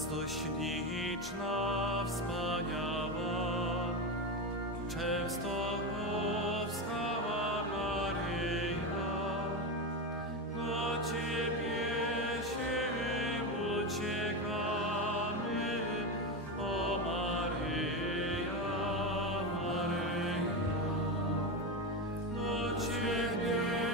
Gwiazdo śliczna, wspaniała, Częstochowska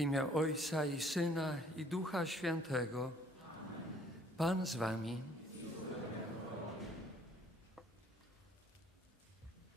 W imię Ojca i Syna i Ducha Świętego. Pan z wami.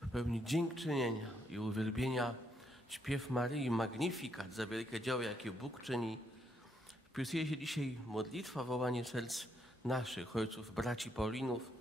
w pełni dziękczynienia i uwielbienia śpiew Maryi Magnifikat za wielkie dzieło, jakie Bóg czyni. Wpisuje się dzisiaj modlitwa, wołanie serc naszych ojców, braci Paulinów,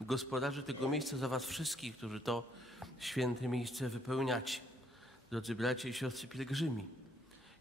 gospodarzy tego miejsca za was wszystkich, którzy to święte miejsce wypełniacie. Drodzy bracia i siostry pielgrzymi,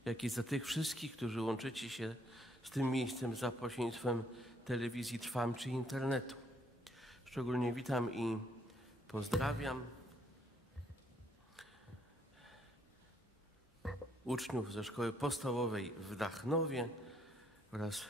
jak i za tych wszystkich, którzy łączycie się z tym miejscem za pośrednictwem telewizji Trwam czy internetu. Szczególnie witam i pozdrawiam uczniów ze szkoły podstawowej w Dachnowie wraz z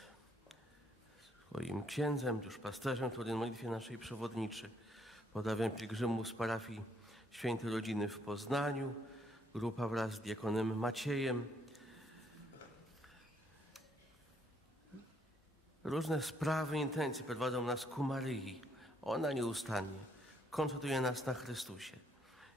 swoim księdzem, duszpasterzem, który w modlitwie naszej przewodniczy. Pozdrawiam pielgrzymów z parafii Świętej Rodziny w Poznaniu, grupa wraz z diakonem Maciejem. Różne sprawy, intencje prowadzą nas ku Maryi. Ona nieustannie koncentruje nas na Chrystusie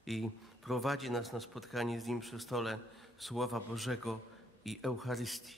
i prowadzi nas na spotkanie z Nim przy stole Słowa Bożego i Eucharystii.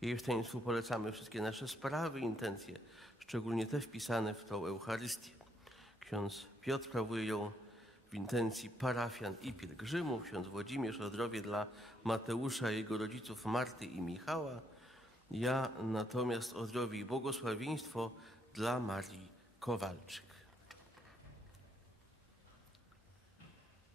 Jej wstaństwu polecamy wszystkie nasze sprawy, intencje, szczególnie te wpisane w tą Eucharystię. Ksiądz Piotr sprawuje ją w intencji parafian i pielgrzymów, ksiądz Włodzimierz o zdrowie dla Mateusza, jego rodziców Marty i Michała, ja natomiast o zdrowie i błogosławieństwo dla Marii Kowalczyk.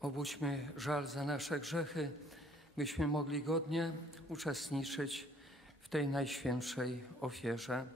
Obudźmy żal za nasze grzechy, byśmy mogli godnie uczestniczyć w tej najświętszej ofierze.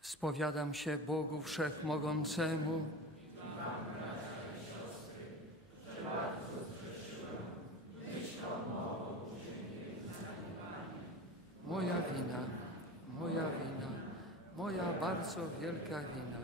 Spowiadam się Bogu Wszechmogącemu. Moja wina, moja wina, moja bardzo wielka wina.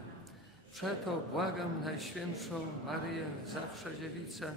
Przeto błagam Najświętszą Maryję, zawsze dziewicę,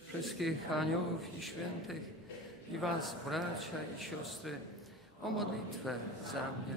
wszystkich aniołów i świętych i was, bracia i siostry, o modlitwę za mnie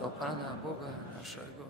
do Pana Boga naszego.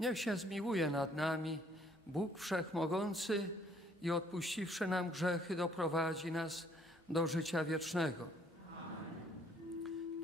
Niech się zmiłuje nad nami Bóg Wszechmogący i odpuściwszy nam grzechy doprowadzi nas do życia wiecznego.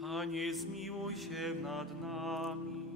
Panie, zmiłuj się nad nami.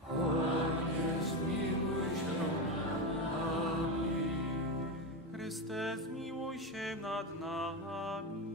Panie, zmiłuj się nad nami. Chryste, zmiłuj się nad nami.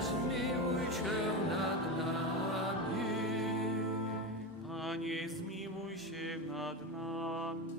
Zmiłuj się nad nami. Panie, zmiłuj się nad nami.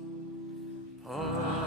Panie,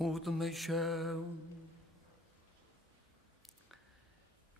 Módlmy się.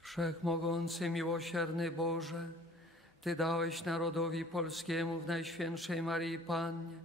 Wszechmogący, miłosierny Boże, Ty dałeś narodowi polskiemu w Najświętszej Marii Pannie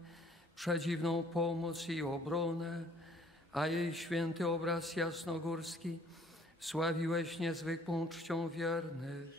przedziwną pomoc i obronę, a jej święty obraz jasnogórski sławiłeś niezwykłą czcią wiernych.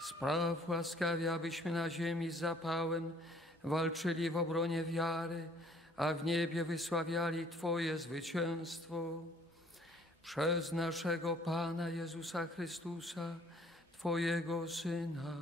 Spraw łaskawie, abyśmy na ziemi z zapałem walczyli w obronie wiary, a w niebie wysławiali Twoje zwycięstwo. przez naszego Pana Jezusa Chrystusa, Twojego Syna,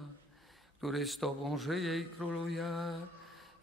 który z Tobą żyje i króluje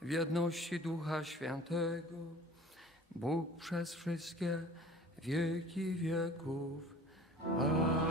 w jedności Ducha Świętego, Bóg przez wszystkie wieki wieków. Amen.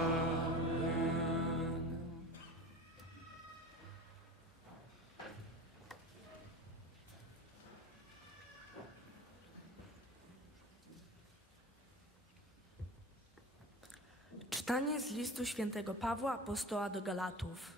Czytanie z listu świętego Pawła apostoła do Galatów.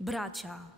Bracia,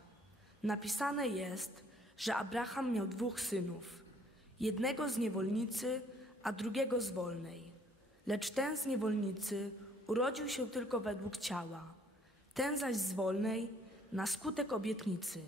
napisane jest, że Abraham miał dwóch synów, jednego z niewolnicy, a drugiego z wolnej. Lecz ten z niewolnicy urodził się tylko według ciała, ten zaś z wolnej na skutek obietnicy.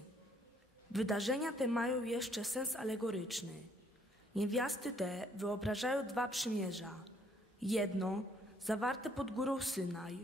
Wydarzenia te mają jeszcze sens alegoryczny. Niewiasty te wyobrażają dwa przymierza. Jedno, zawarte pod górą Synaj,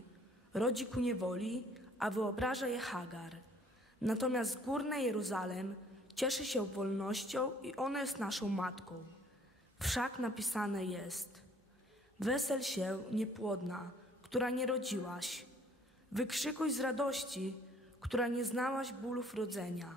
rodzi ku niewoli, a wyobraża je Hagar. Natomiast górne Jeruzalem cieszy się wolnością i ono jest naszą matką. Wszak napisane jest: Wesel się, niepłodna, która nie rodziłaś. Wykrzykuj z radości, która nie znałaś bólów rodzenia.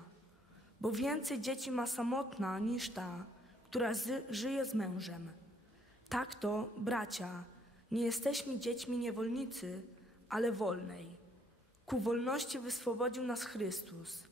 Bo więcej dzieci ma samotna niż ta, która z, żyje z mężem. Tak to, bracia, nie jesteśmy dziećmi niewolnicy, ale wolnej. Ku wolności wyswobodził nas Chrystus,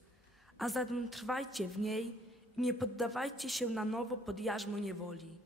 a zatem trwajcie w niej i nie poddawajcie się na nowo pod jarzmo niewoli.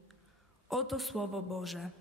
Oto Słowo Boże.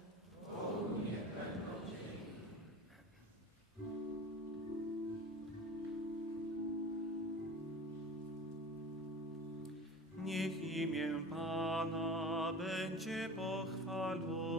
Niech imię Pana będzie pochwalone.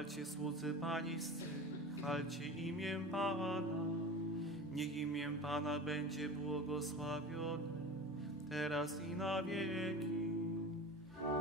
Chwalcie słudzy Pańscy, chwalcie imię Pana. Niech imię Pana będzie błogosławione, teraz i na wieki.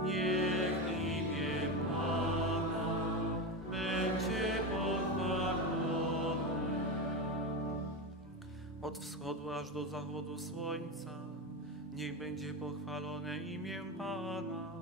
Niech imię Pana będzie pochwalone. Od wschodu aż do zachodu słońca, niech będzie pochwalone imię Pana.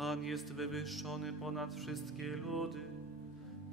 Pan jest wywyższony ponad wszystkie ludy,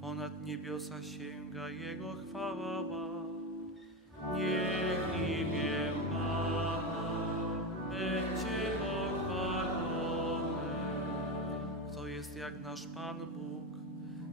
ponad niebiosa sięga Jego chwała. Niech imię Pana będzie pochwalone. Kto jest jak nasz Pan Bóg,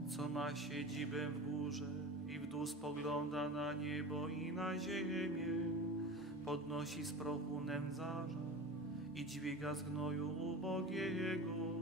co ma siedzibę w górze i w dół spogląda na niebo i na ziemię, podnosi z prochu nędzarza i dźwiga z gnoju ubogiego.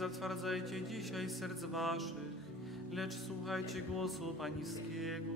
Zatwardzajcie dzisiaj serc waszych, lecz słuchajcie głosu Pańskiego.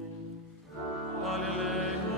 Alleluja,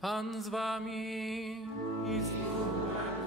Pan z wami. I słuchaj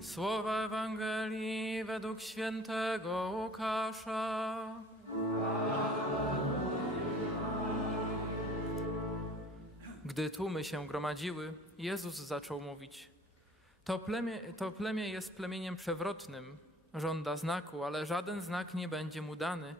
Słowa Ewangelii według świętego Łukasza. Gdy tłumy się gromadziły, Jezus zaczął mówić: to plemię, to plemię jest plemieniem przewrotnym, żąda znaku, ale żaden znak nie będzie mu dany,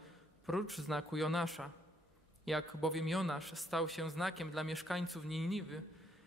prócz znaku Jonasza. Jak bowiem Jonasz stał się znakiem dla mieszkańców Niniwy,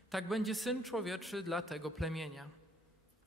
tak będzie Syn Człowieczy dla tego plemienia.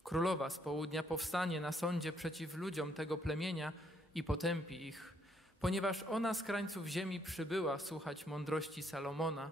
Królowa z południa powstanie na sądzie przeciw ludziom tego plemienia i potępi ich, ponieważ ona z krańców ziemi przybyła słuchać mądrości Salomona,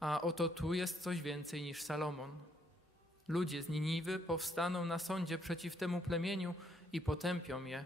a oto tu jest coś więcej niż Salomon. Ludzie z Niniwy powstaną na sądzie przeciw temu plemieniu i potępią je,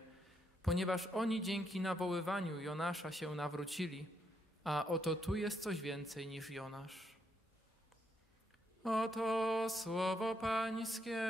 ponieważ oni dzięki nawoływaniu Jonasza się nawrócili, a oto tu jest coś więcej niż Jonasz. Oto słowo Pańskie.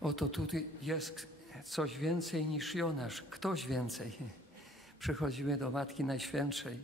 Oto tutaj jest coś więcej niż Jonasz, ktoś więcej. przychodzimy do Matki Najświętszej.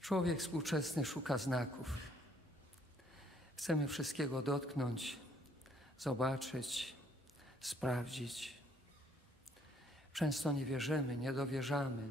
Człowiek współczesny szuka znaków. Chcemy wszystkiego dotknąć, zobaczyć, sprawdzić. Często nie wierzymy, nie dowierzamy.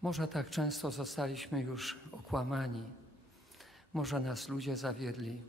Może tak często zostaliśmy już okłamani. Może nas ludzie zawiedli.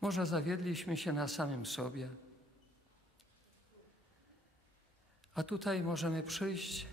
Może zawiedliśmy się na samym sobie. A tutaj możemy przyjść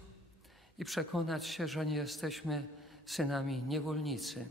i przekonać się, że nie jesteśmy synami niewolnicy,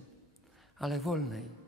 ale wolnej.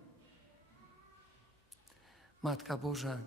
Matka Boża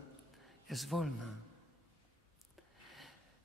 jest wolna.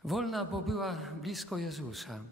Wolna, bo była blisko Jezusa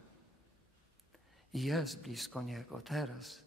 i jest blisko Niego teraz,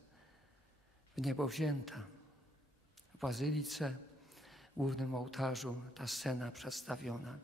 w niebo wzięta. W bazylice, w głównym ołtarzu ta scena przedstawiona.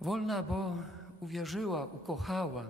Wolna, bo uwierzyła, ukochała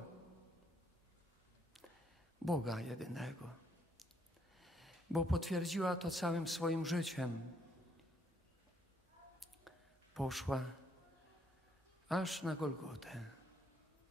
Boga jedynego, bo potwierdziła to całym swoim życiem. Poszła aż na Golgotę,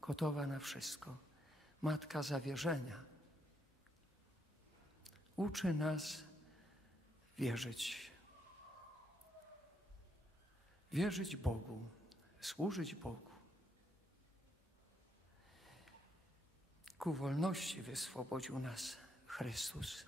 gotowa na wszystko, matka zawierzenia. Uczy nas wierzyć. Wierzyć Bogu, służyć Bogu. Ku wolności wyswobodził nas Chrystus.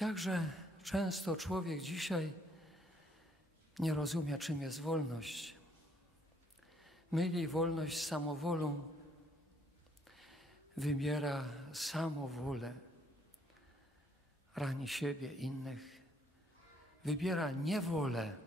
Jakże często człowiek dzisiaj nie rozumie, czym jest wolność. Myli wolność z samowolą, wybiera samowolę, rani siebie, innych, wybiera niewolę,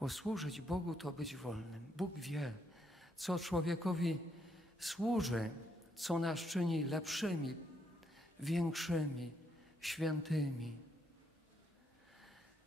bo służyć Bogu to być wolnym. Bóg wie, co człowiekowi służy, co nas czyni lepszymi, większymi, świętymi.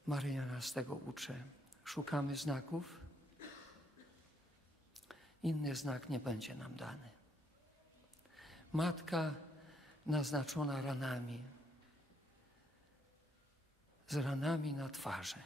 Maryja nas tego uczy. Szukamy znaków. Inny znak nie będzie nam dany. Matka naznaczona ranami, z ranami na twarzy,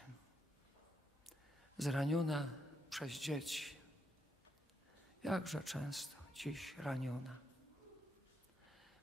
zraniona przez dzieci. Jakże często dziś raniona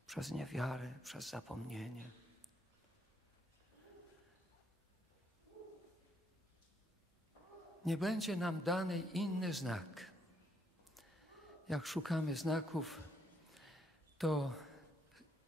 przez niewiarę, przez zapomnienie. Nie będzie nam dany inny znak. Jak szukamy znaków, to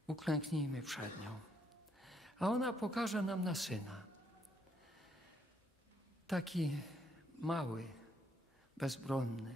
uklęknijmy przed nią. A ona pokaże nam na syna. Taki mały, bezbronny,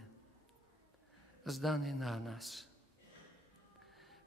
zdany na nas.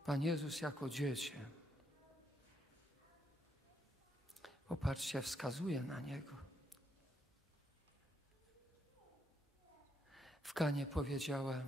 Pan Jezus jako dziecię. Popatrzcie, wskazuje na Niego. W Kanie powiedziała,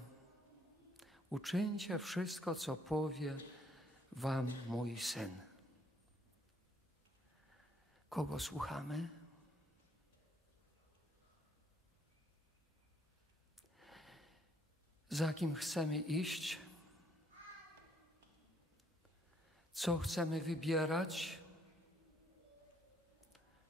uczyńcie wszystko, co powie wam mój Syn. Kogo słuchamy? Za kim chcemy iść? Co chcemy wybierać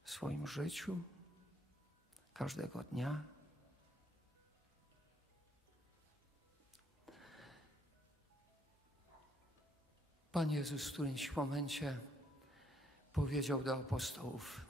w swoim życiu, każdego dnia? Pan Jezus w którymś momencie powiedział do apostołów,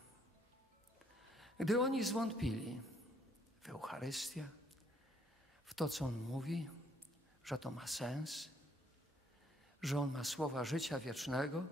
gdy oni zwątpili w Eucharystię, w to, co On mówi, że to ma sens, że On ma słowa życia wiecznego,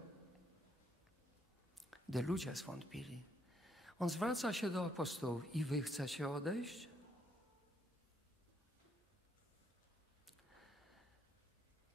gdy ludzie zwątpili, On zwraca się do apostołów i wy chcecie odejść?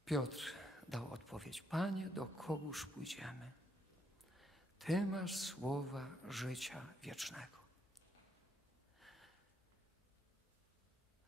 Piotr dał odpowiedź, Panie, do kogóż pójdziemy? Ty masz słowa życia wiecznego.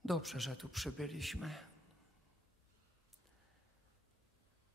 Dobrze, że tu przybyliśmy.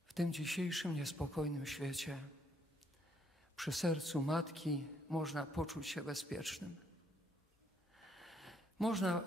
W tym dzisiejszym niespokojnym świecie, przy sercu matki, można poczuć się bezpiecznym. Można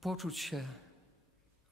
poczuć się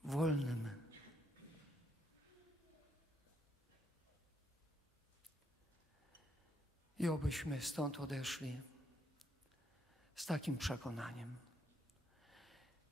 wolnym. I obyśmy stąd odeszli z takim przekonaniem.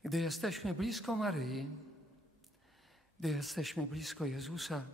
Gdy jesteśmy blisko Maryi, gdy jesteśmy blisko Jezusa,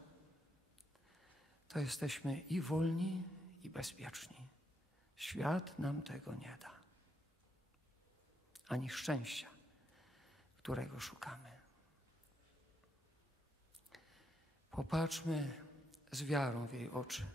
to jesteśmy i wolni, i bezpieczni. Świat nam tego nie da, ani szczęścia, którego szukamy. Popatrzmy z wiarą w jej oczy.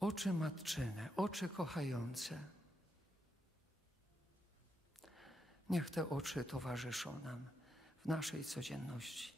Oczy matczyne, oczy kochające. Niech te oczy towarzyszą nam w naszej codzienności,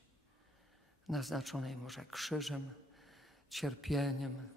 naznaczonej może krzyżem, cierpieniem,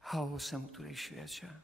chaosem, który świecie.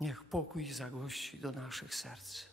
Niech pokój zagości do naszych serc.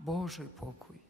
Boży pokój,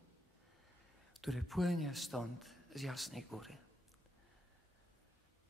który płynie stąd z jasnej góry.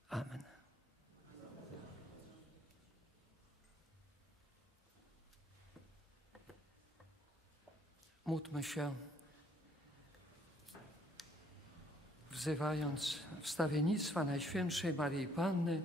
Amen. Módlmy się, wzywając wstawiennictwa Najświętszej Maryi Panny,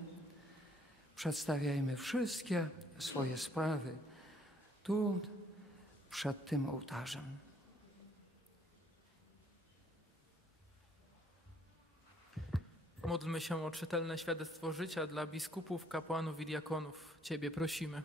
przedstawiajmy wszystkie swoje sprawy tu, przed tym ołtarzem. Módlmy się o czytelne świadectwo życia dla biskupów, kapłanów i diakonów. Ciebie prosimy.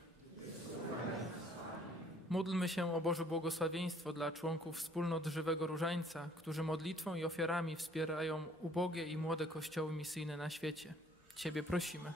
Módlmy się o Boże błogosławieństwo dla członków wspólnot Żywego Różańca, którzy modlitwą i ofiarami wspierają ubogie i młode kościoły misyjne na świecie. Ciebie prosimy.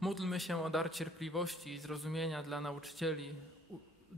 Módlmy się o dar cierpliwości i zrozumienia dla nauczycieli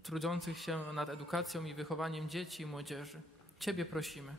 trudzących się nad edukacją i wychowaniem dzieci i młodzieży. Ciebie prosimy.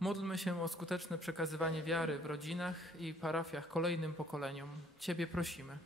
Módlmy się o skuteczne przekazywanie wiary w rodzinach i parafiach kolejnym pokoleniom. Ciebie prosimy.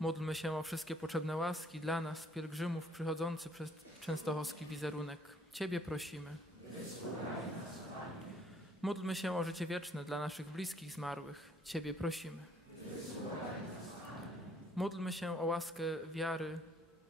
Módlmy się o wszystkie potrzebne łaski dla nas, pielgrzymów przychodzących przez częstochowski wizerunek. Ciebie prosimy. Módlmy się o życie wieczne dla naszych bliskich zmarłych. Ciebie prosimy. Módlmy się o łaskę wiary,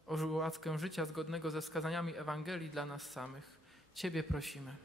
o łaskę życia zgodnego ze wskazaniami Ewangelii dla nas samych. Ciebie prosimy.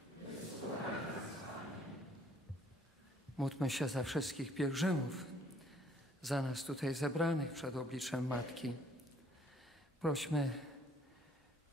Módlmy się za wszystkich pielgrzymów, za nas tutaj zebranych przed obliczem Matki. Prośmy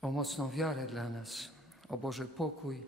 o mocną wiarę dla nas, o Boży pokój,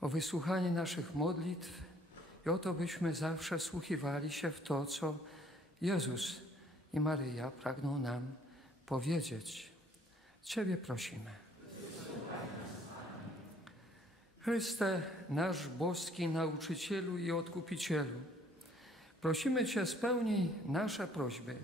o wysłuchanie naszych modlitw i o to, byśmy zawsze wsłuchiwali się w to, co Jezus i Maryja pragną nam powiedzieć. Ciebie prosimy. Chryste, nasz boski nauczycielu i odkupicielu, prosimy Cię, spełnij nasze prośby,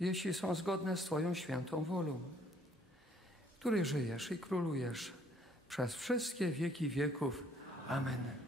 jeśli są zgodne z Twoją świętą wolą, który żyjesz i królujesz przez wszystkie wieki wieków. Amen.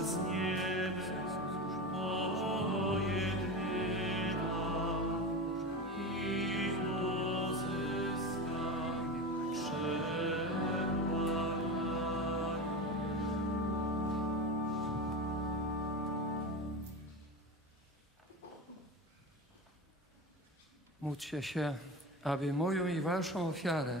Módlcie się, aby moją i waszą ofiarę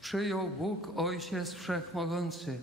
przyjął Bóg Ojciec Wszechmogący.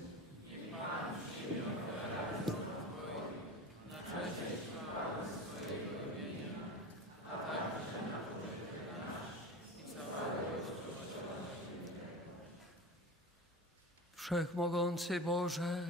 Wszechmogący Boże,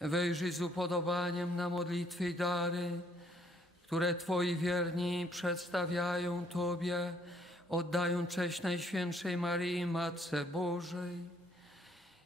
Wyjrzyj z upodobaniem na modlitwy i dary, które Twoi wierni przedstawiają Tobie, oddają cześć Najświętszej Maryi, Matce Bożej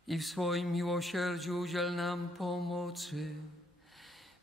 i w swoim miłosierdziu udziel nam pomocy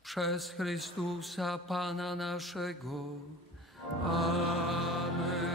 przez Chrystusa Pana naszego. Amen.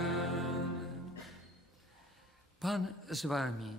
Pan z Wami.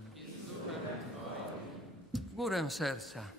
W górę serca.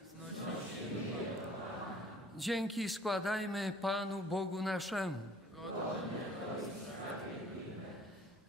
Dzięki składajmy Panu Bogu naszemu.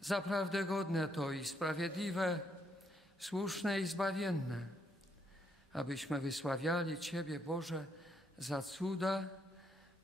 Zaprawdę godne to i sprawiedliwe, słuszne i zbawienne, abyśmy wysławiali Ciebie, Boże, za cuda,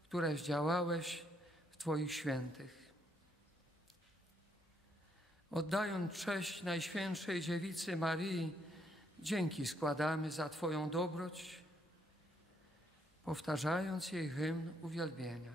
które zdziałałeś w Twoich świętych. Oddając cześć Najświętszej Dziewicy Marii, dzięki składamy za Twoją dobroć, powtarzając jej hymn uwielbienia.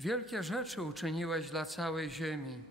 Wielkie rzeczy uczyniłeś dla całej ziemi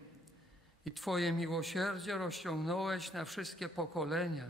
i Twoje miłosierdzie rozciągnąłeś na wszystkie pokolenia.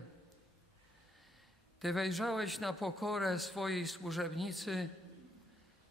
Ty wejrzałeś na pokorę swojej służebnicy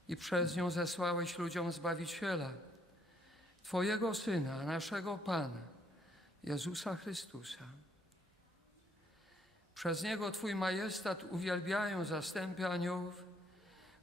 i przez nią zesłałeś ludziom Zbawiciela, Twojego Syna, naszego Pana, Jezusa Chrystusa. Przez Niego Twój majestat uwielbiają zastępy aniołów,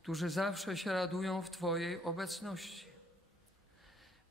którzy zawsze się radują w Twojej obecności.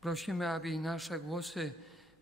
Prosimy, aby i nasze głosy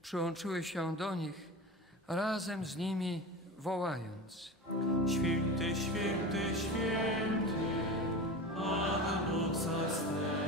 przyłączyły się do nich, razem z nimi wołając. Święty, święty, święty, Pan Bóg zastępów.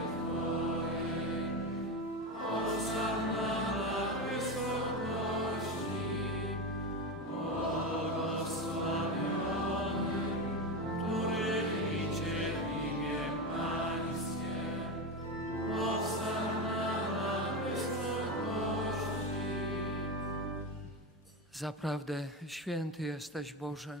Zaprawdę święty jesteś Boże,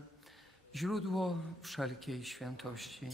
źródło wszelkiej świętości.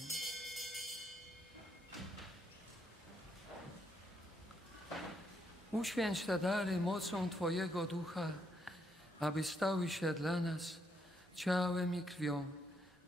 Uświęć te dary mocą Twojego Ducha, aby stały się dla nas ciałem i krwią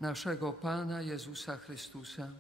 naszego Pana Jezusa Chrystusa.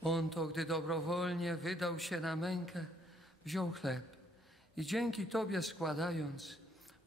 On to, gdy dobrowolnie wydał się na mękę, wziął chleb i dzięki Tobie składając,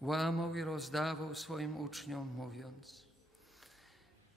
łamał i rozdawał swoim uczniom, mówiąc: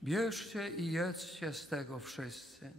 Bierzcie i jedzcie z tego wszyscy.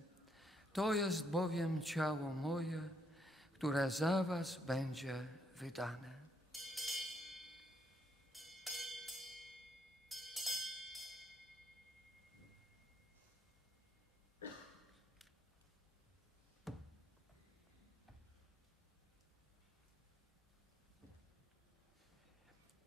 To jest bowiem ciało moje, które za Was będzie wydane.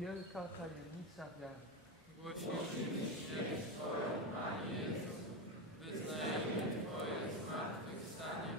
Wielka tajemnica wiary. Głosimy śmierć Twoją, Panie Jezu. Wyznajemy Twoje zmartwychwstanie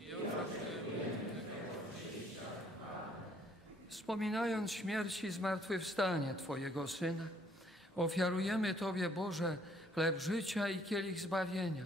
i oczekujemy Tego przyjścia. Wspominając śmierć i zmartwychwstanie Twojego Syna, ofiarujemy Tobie, Boże, chleb życia i kielich zbawienia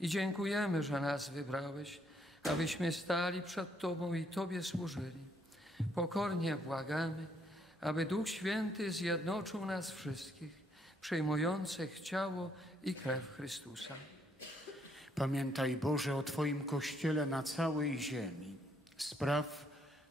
i dziękujemy, że nas wybrałeś, abyśmy stali przed Tobą i Tobie służyli. Pokornie błagamy, aby Duch Święty zjednoczył nas wszystkich, przyjmujących ciało i krew Chrystusa. Pamiętaj Boże o Twoim Kościele na całej ziemi. Spraw,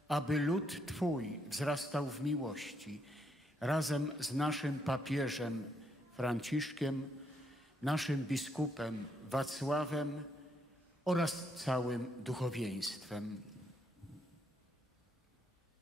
aby lud Twój wzrastał w miłości, razem z naszym papieżem Franciszkiem, naszym biskupem Wacławem oraz całym duchowieństwem.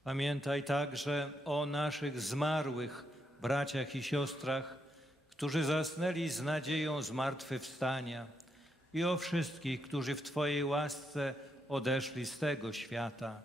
Pamiętaj także o naszych zmarłych braciach i siostrach, którzy zasnęli z nadzieją zmartwychwstania i o wszystkich, którzy w Twojej łasce odeszli z tego świata.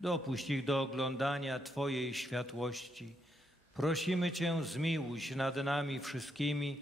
Dopuść ich do oglądania Twojej światłości. Prosimy Cię, zmiłuj się nad nami wszystkimi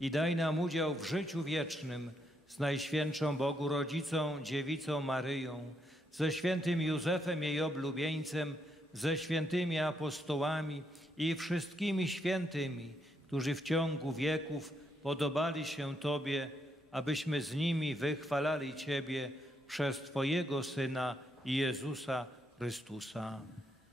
i daj nam udział w życiu wiecznym z Najświętszą Bogu Rodzicą, Dziewicą Maryją, ze świętym Józefem jej oblubieńcem, ze świętymi apostołami i wszystkimi świętymi, którzy w ciągu wieków podobali się Tobie, abyśmy z nimi wychwalali Ciebie przez Twojego Syna Jezusa Chrystusa.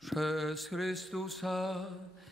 Przez Chrystusa,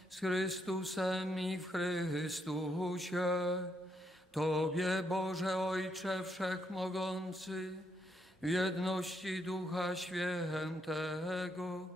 z Chrystusem i w Chrystusie, Tobie Boże Ojcze Wszechmogący, w jedności Ducha Świętego,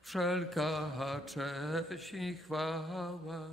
wszelka cześć i chwała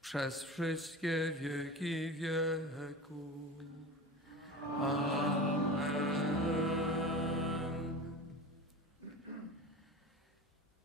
przez wszystkie wieki wieków. Amen.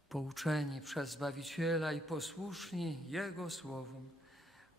Pouczeni przez Zbawiciela i posłuszni Jego słowom,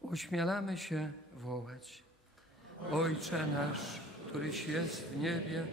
ośmielamy się wołać. Ojcze nasz, któryś jest w niebie,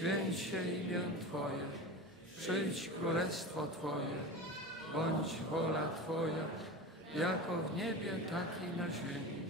święć się imię Twoje, przyjdź królestwo Twoje, bądź wola Twoja, jako w niebie, tak i na ziemi.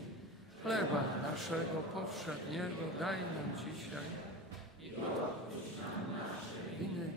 Chleba naszego powszedniego daj nam dzisiaj winy,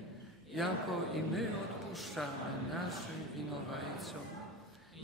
jako i my odpuszczamy naszym winowajcom.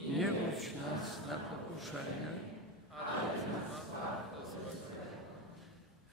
Nie wódź nas na pokuszenie,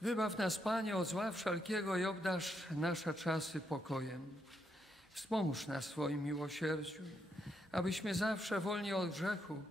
Wybaw nas, Panie, od zła wszelkiego i obdarz nasze czasy pokojem. Wspomóż nas swoim miłosierdziu, abyśmy zawsze wolni od grzechu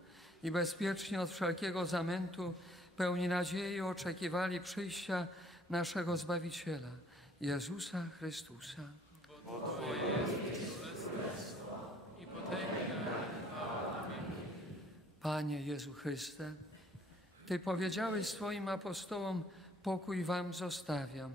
i bezpiecznie od wszelkiego zamętu, pełni nadziei oczekiwali przyjścia naszego Zbawiciela, Jezusa Chrystusa. Potęgi Panie Jezu Chryste, Ty powiedziałeś swoim apostołom, pokój wam zostawiam,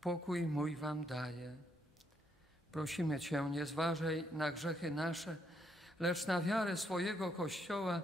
pokój mój wam daję. Prosimy Cię, nie zważaj na grzechy nasze, lecz na wiarę swojego Kościoła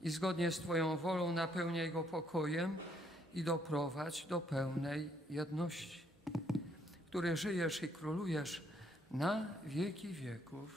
i zgodnie z Twoją wolą napełniaj go pokojem i doprowadź do pełnej jedności, który żyjesz i królujesz na wieki wieków.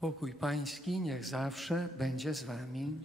Pokój Pański niech zawsze będzie z Wami.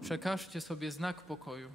Przekażcie sobie znak pokoju.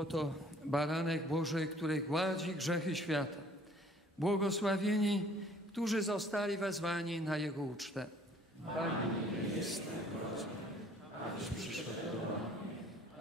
Oto baranek Boży, który gładzi grzechy świata. Błogosławieni, którzy zostali wezwani na Jego ucztę.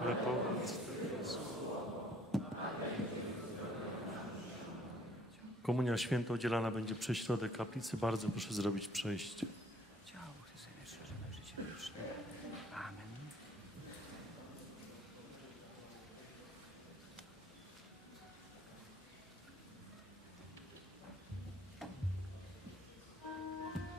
ale powiedz Komunia święta udzielana będzie przez środek kaplicy. Bardzo proszę zrobić przejście.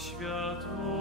Światłość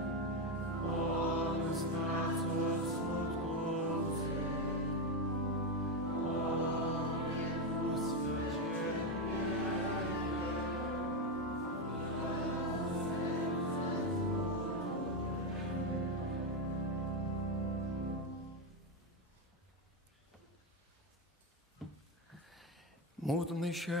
Módlmy się.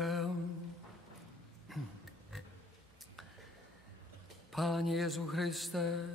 Panie Jezu Chryste,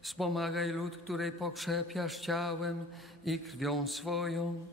wspomagaj lud, który pokrzepiasz ciałem i krwią swoją.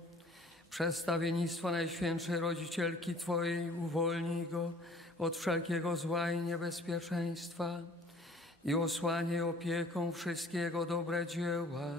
Przedstawiennictwo Najświętszej Rodzicielki Twojej uwolnij go od wszelkiego zła i niebezpieczeństwa i osłaniaj opieką wszystkiego dobre dzieła,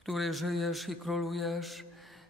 który żyjesz i królujesz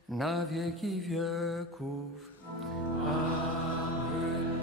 na wieki wieków. Amen.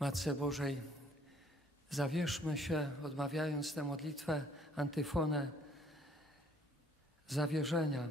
Matce Bożej, zawierzmy się, odmawiając tę modlitwę, antyfonę zawierzenia.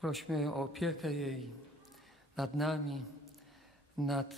Prośmy o opiekę jej nad nami, nad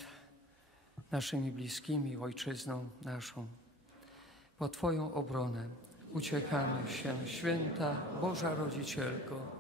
naszymi bliskimi, ojczyzną naszą. Po Twoją obronę uciekamy się, święta Boża Rodzicielko,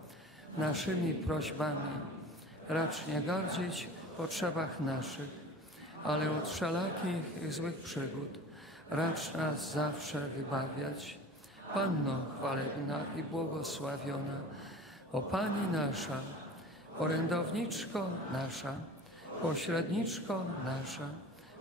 naszymi prośbami. Racz nie gardzić w potrzebach naszych, ale od wszelakich złych przygód racz nas zawsze wybawiać. Panno chwalebna i błogosławiona, o Pani nasza, orędowniczko nasza, pośredniczko nasza,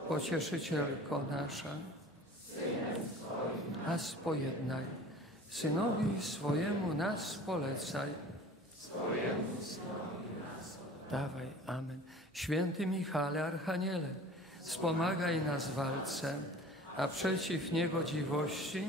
pocieszycielko nasza, nas pojednaj, synowi swojemu nas polecaj. Dawaj, amen. Święty Michale, Archaniele, wspomagaj nas w walce, a przeciw niegodziwości,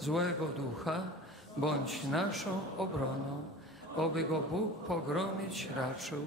złego ducha, bądź naszą obroną, oby go Bóg pogromić raczył.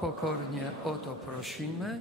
Pokornie o to prosimy,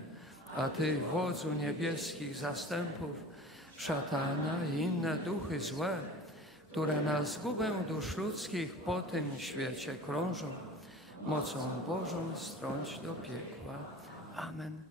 a Ty, wodzu niebieskich zastępów, szatana i inne duchy złe, które na zgubę dusz ludzkich po tym świecie krążą, mocą Bożą strąć do piekła. Amen.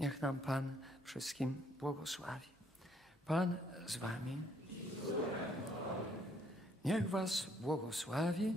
Niech nam Pan wszystkim błogosławi. Pan z Wami. Niech Was błogosławi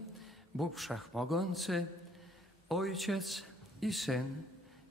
Bóg Wszechmogący, Ojciec i Syn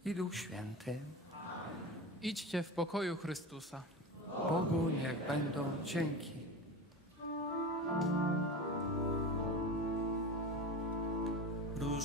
i Duch Święty. Idźcie w pokoju Chrystusa. Bogu niech będą dzięki.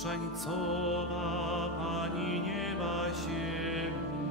Różańcowa Pani nieba ziemi,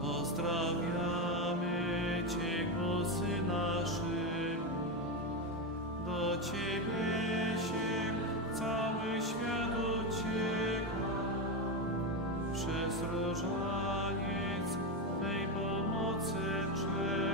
pozdrawiamy Cię głosy naszymi. Do Ciebie się cały świat ucieka, przez różaniec Twej pomocy czeka.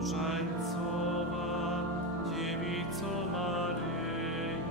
Różańcowa Dziewico Maryi,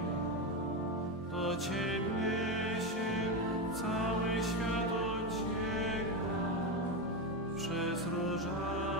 do Ciebie się cały świat ucieka, przez różaniec